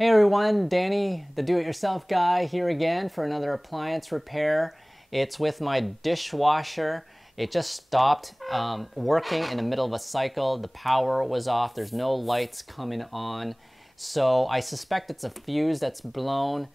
Hey everyone, Danny, the do-it-yourself guy here again for another appliance repair. It's with my dishwasher. It just stopped um, working in the middle of a cycle. The power was off. There's no lights coming on. So I suspect it's a fuse that's blown.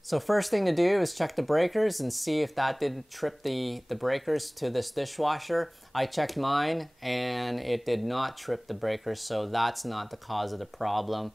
So first thing to do is check the breakers and see if that didn't trip the, the breakers to this dishwasher. I checked mine and it did not trip the breakers, so that's not the cause of the problem.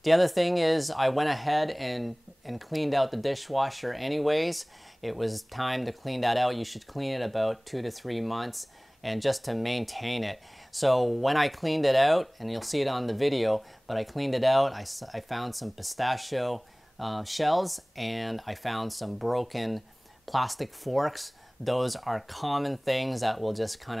The other thing is I went ahead and, and cleaned out the dishwasher anyways. It was time to clean that out. You should clean it about two to three months and just to maintain it. So when I cleaned it out, and you'll see it on the video, but I cleaned it out, I, I found some pistachio uh, shells and I found some broken plastic forks. Those are common things that will just kind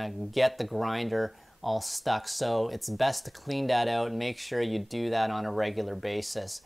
of get the grinder all stuck. So it's best to clean that out and make sure you do that on a regular basis.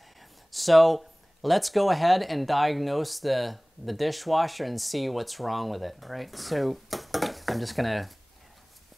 So let's go ahead and diagnose the, the dishwasher and see what's wrong with it. All right, so I'm just gonna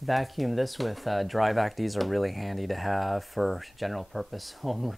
vacuum this with uh, dry vac. These are really handy to have for general purpose home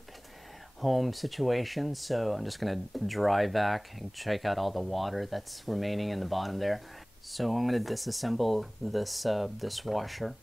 home situations. So I'm just gonna dry vac and check out all the water that's remaining in the bottom there. So I'm gonna disassemble this uh, this washer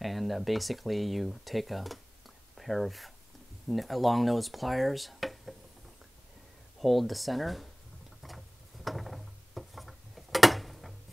and uh, basically you take a pair of long nose pliers hold the center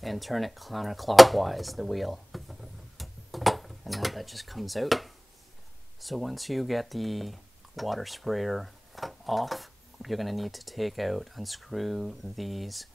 and turn it counterclockwise the wheel. And that just comes out. So once you get the water sprayer off you're going to need to take out unscrew these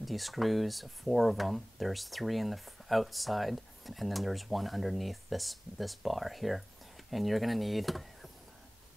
these screws four of them there's three in the outside and then there's one underneath this this bar here. And you're gonna need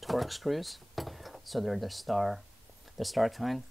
Torx screws. So they're the star the star kind.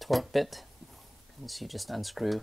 Torx bit. And so you just unscrew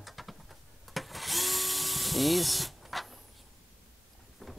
these.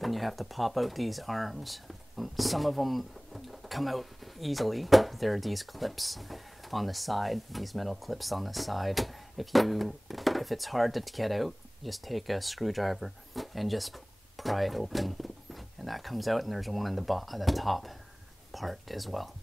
Then you have to pop out these arms. Um, some of them come out easily. There are these clips on the side these metal clips on the side. If you if it's hard to get out just take a screwdriver and just pry it open and that comes out and there's one in the, the top part as well.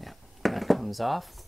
Yeah, that comes off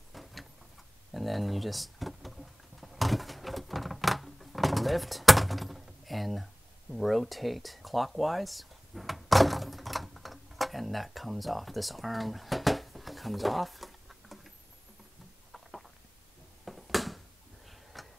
and then you just lift and rotate clockwise and that comes off. This arm comes off.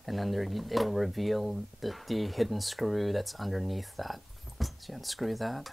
And then there, it'll reveal the, the hidden screw that's underneath that. So you unscrew that.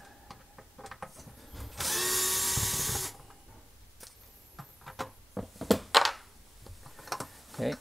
Okay,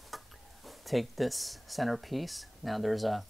take this center piece. Now there's a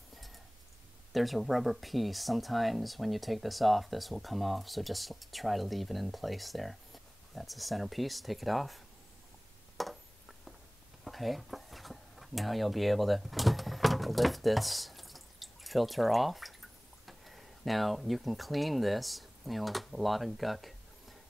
there's a rubber piece. Sometimes when you take this off, this will come off. So just try to leave it in place there. That's the centerpiece. Take it off. Okay. Now you'll be able to lift this filter off. Now you can clean this. You know, a lot of guck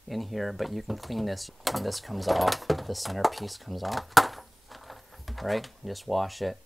in here, but you can clean this this comes off. The centerpiece comes off. Right? Just wash it.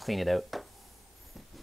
Clean it out.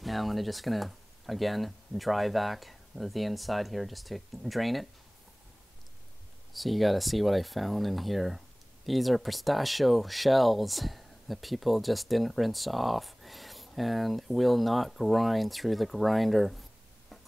Now I'm just gonna again dry vac the inside here just to drain it. So you gotta see what I found in here. These are pistachio shells that people just didn't rinse off and will not grind through the grinder.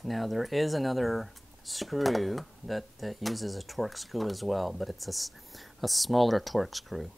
Now there is another screw that, that uses a Torx screw as well, but it's a, a smaller Torx screw.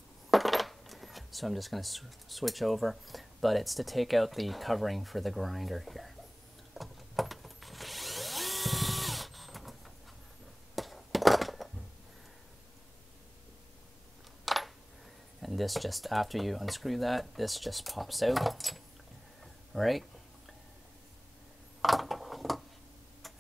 So I'm just to sw switch over, but it's to take out the covering for the grinder here. This just after you unscrew that this just pops out. Right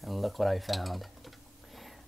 and look what I found.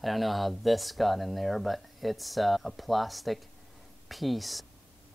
I don't know how this got in there but it's uh, a plastic piece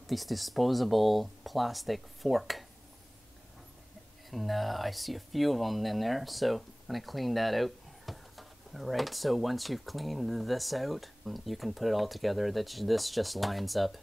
this disposable plastic fork. And uh, I see a few of them in there so I'm gonna clean that out. Alright, so once you've cleaned this out, you can put it all together. That This just lines up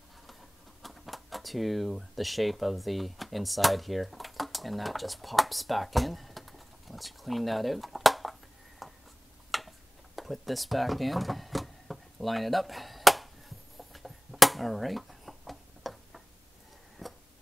to the shape of the inside here. And that just pops back in. Let's clean that out. Put this back in, line it up. All right.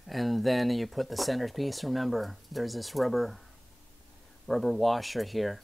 And then you put the centerpiece. Remember, there's this rubber rubber washer here.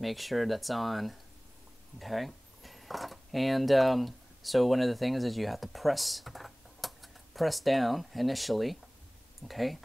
Make sure that's on, okay? And um, so one of the things is you have to press, press down initially, okay?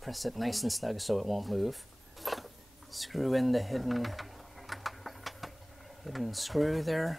Press it nice and snug so it won't move. Screw in the hidden, hidden screw there.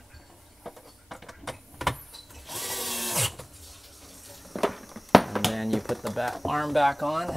And then you put the back, arm back on.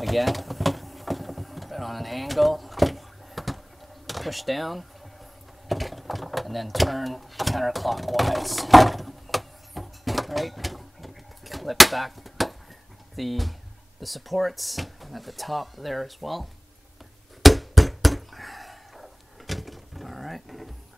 Again, put on an angle, push down, and then turn counterclockwise. Right? Clip back the, the supports at the top there as well. Alright,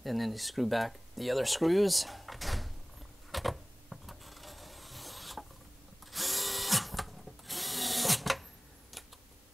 and then you screw back the other screws.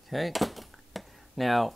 Okay, now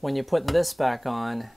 when you put this back on,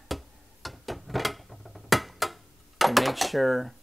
you make sure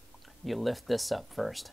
you lift this up first.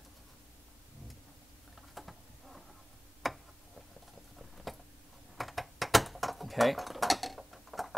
Okay,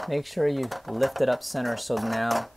make sure you lift it up center so now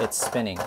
it's spinning.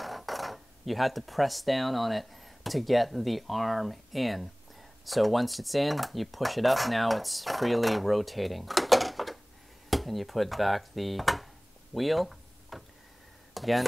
You had to press down on it to get the arm in. So once it's in, you push it up, now it's freely rotating. And you put back the wheel. Again,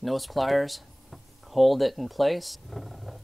nose pliers, hold it in place,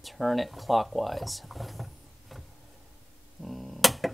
turn it clockwise. A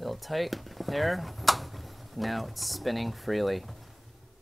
little tight there. Now it's spinning freely.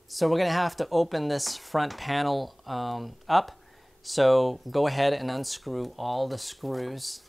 So we're gonna have to open this front panel um, up. So go ahead and unscrew all the screws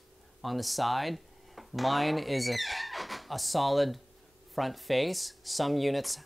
on the side. Mine is a, a solid front face. Some units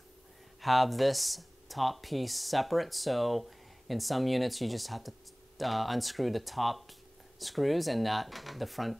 have this top piece separate, so in some units you just have to uh, unscrew the top screws and not the front.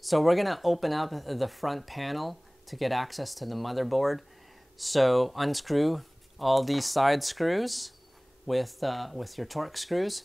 So we're gonna open up the front panel to get access to the motherboard. So unscrew all these side screws with, uh, with your Torx screws.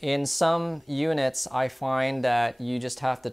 In some units, I find that you just have to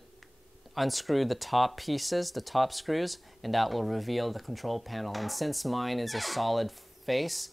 unscrew the top pieces, the top screws, and that will reveal the control panel. And since mine is a solid face,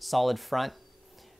solid front,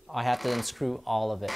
I have to unscrew all of it.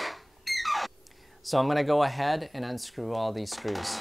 So I'm gonna go ahead and unscrew all these screws.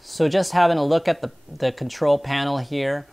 So just having a look at the, the control panel here,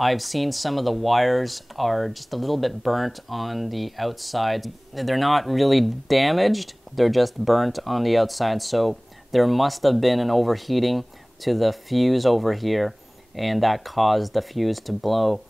I've seen some of the wires are just a little bit burnt on the outside. They're not really damaged, they're just burnt on the outside. So there must have been an overheating to the fuse over here and that caused the fuse to blow.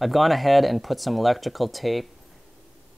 I've gone ahead and put some electrical tape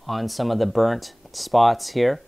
on some of the burnt spots here.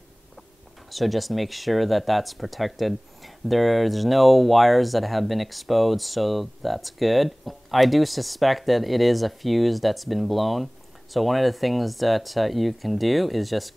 So just make sure that that's protected. There's no wires that have been exposed, so that's good. I do suspect that it is a fuse that's been blown. So one of the things that uh, you can do is just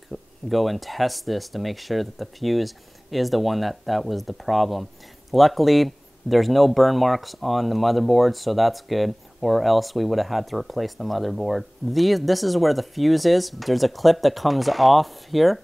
go and test this to make sure that the fuse is the one that, that was the problem. Luckily, there's no burn marks on the motherboard, so that's good, or else we would have had to replace the motherboard. These, this is where the fuse is. There's a clip that comes off here.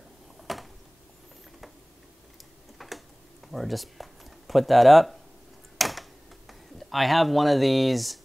Or just put that up. I have one of these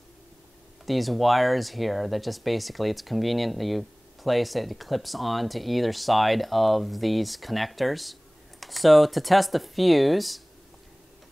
these wires here that just basically it's convenient that you place it, it clips on to either side of these connectors. So to test the fuse,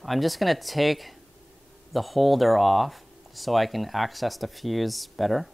I'm just going to take the holder off so I can access the fuse better.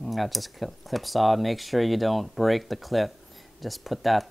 And that just clips off. Make sure you don't break the clip. Just put that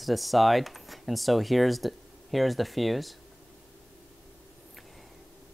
to the side. And so here's the, here's the fuse.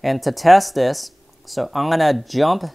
And to test this, so I'm to jump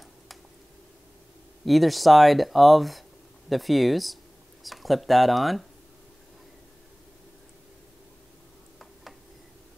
either side of the fuse. So clip that on.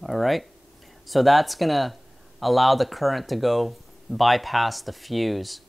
All right. So that's gonna allow the current to go bypass the fuse.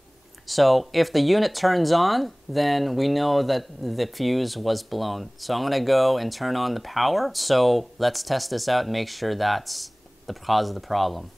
So if the unit turns on, then we know that the fuse was blown. So I'm gonna go and turn on the power. So let's test this out and make sure that's the cause of the problem.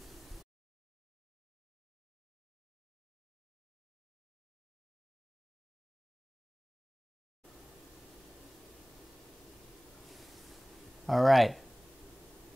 All right,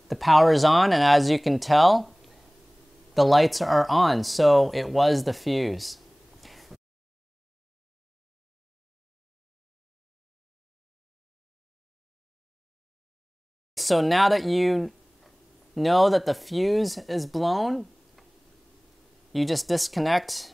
the power is on and as you can tell, the lights are on, so it was the fuse. So now that you know that the fuse is blown, you just disconnect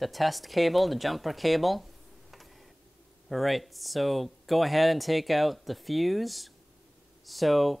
the test cable, the jumper cable. All right, so go ahead and take out the fuse. So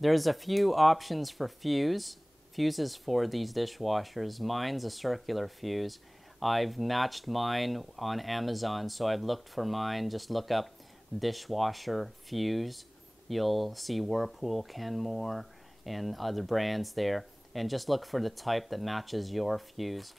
there's a few options for fuse. Fuses for these dishwashers. Mine's a circular fuse. I've matched mine on Amazon, so I've looked for mine. Just look up dishwasher fuse. You'll see Whirlpool, Kenmore, and other brands there. And just look for the type that matches your fuse.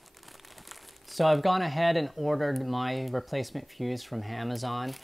So I've gone ahead and ordered my replacement fuse from Amazon.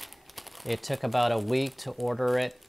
It took about a week to order it.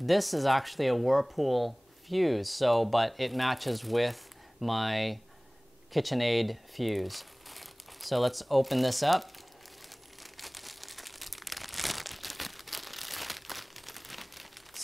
This is actually a Whirlpool fuse, so but it matches with my KitchenAid fuse. So let's open this up.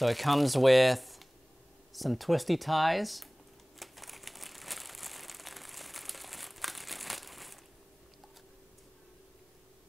So it comes with some twisty ties.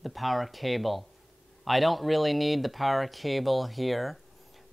The power cable. I don't really need the power cable here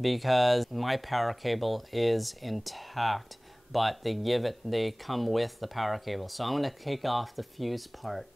because my power cable is intact, but they give it, they come with the power cable. So I'm gonna take off the fuse part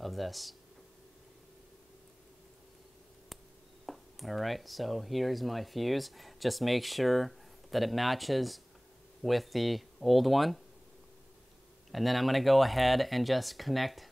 of this. All right, so here's my fuse. Just make sure that it matches with the old one. And then I'm gonna go ahead and just connect,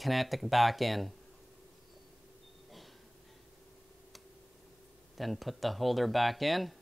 connect it back in. Then put the holder back in.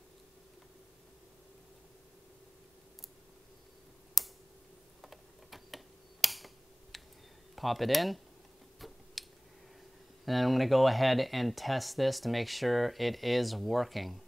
Pop it in. And then I'm gonna go ahead and test this to make sure it is working.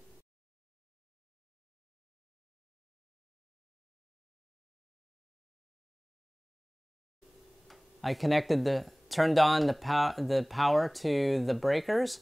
I connected the, turned on the, pow the power to the breakers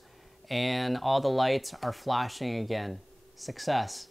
and all the lights are flashing again. Success.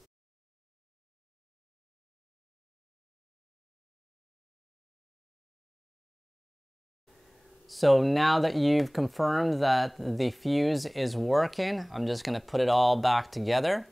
So now that you've confirmed that the fuse is working, I'm just going to put it all back together.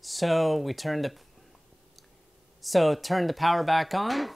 So we turned the so turn the power back on.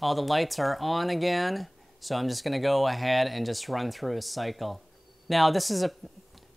All the lights are on again. So I'm just gonna go ahead and just run through a cycle. Now this is a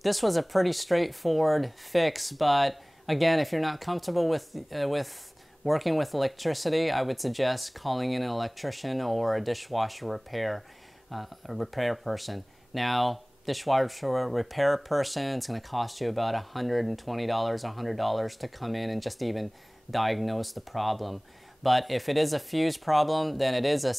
this was a pretty straightforward fix, but again, if you're not comfortable with uh, with working with electricity, I would suggest calling in an electrician or a dishwasher repair uh, a repair person. Now, dishwasher repair person, it's going to cost you about $120, $100 to come in and just even diagnose the problem. But if it is a fuse problem, then it is a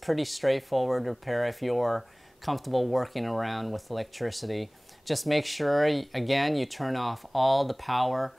pretty straightforward repair if you're comfortable working around with electricity. Just make sure, again, you turn off all the power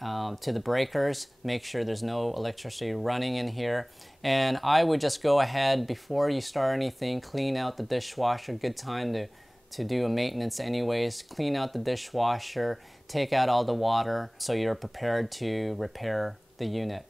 um, to the breakers. Make sure there's no electricity running in here. And I would just go ahead before you start anything, clean out the dishwasher. Good time to, to do a maintenance anyways. Clean out the dishwasher, take out all the water so you're prepared to repair the unit.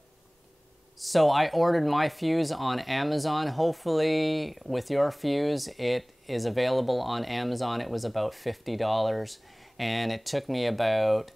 So I ordered my fuse on Amazon. Hopefully with your fuse, it is available on Amazon. It was about $50 and it took me about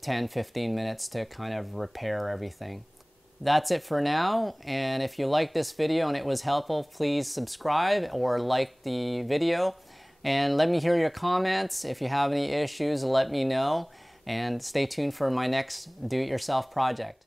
10, 15 minutes to kind of repair everything. That's it for now. And if you like this video and it was helpful, please subscribe or like the video. and let me hear your comments. If you have any issues, let me know and stay tuned for my next do-it-yourself project.